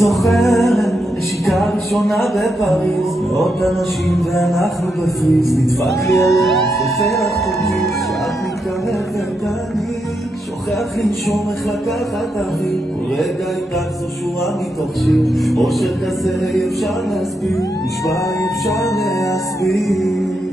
זוכרת, נשיקה ראשונה בפריז, מאות אנשים ואנחנו בפריז, נדפק לי הלב, ופרח תוקיף, שאת מתקרבת, אני שוכח לנשום איך לקחת כל רגע איתך זו שורה מתוך שיר, אושר כזה אי אפשר להסביר, נשבע אי אפשר להסביר.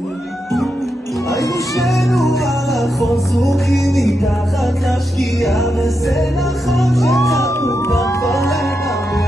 היינו שנינו על החול זרוקים מתחת לשקיעה וזה נכון לדבר על חתונה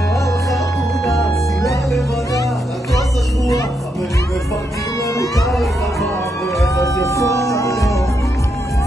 לבנה, הכוס השבועה חברים מפרקים לנו את הרחבה ואיך את יפה.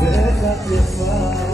ואיך את יפה.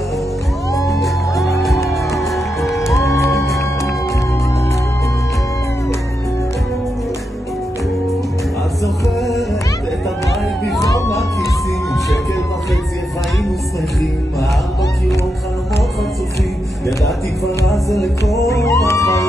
זוכרת את הבית בחום הכיסים? שקל וחצי איך היינו שמחים ארבע קירות חלומות חצופים. ידעתי כבר אז זה לכל החיים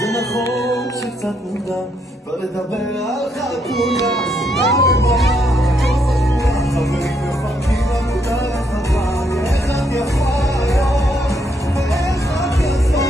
זה נכון שקצת מוקדם כבר לדבר על חתונה. שמלה לבנה כוס השבועה חברים מפרקים את הרחבה איך את יפה היום ואיך את יפה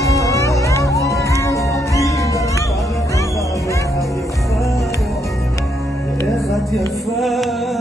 ואיך את יפה היום ואיך את יפה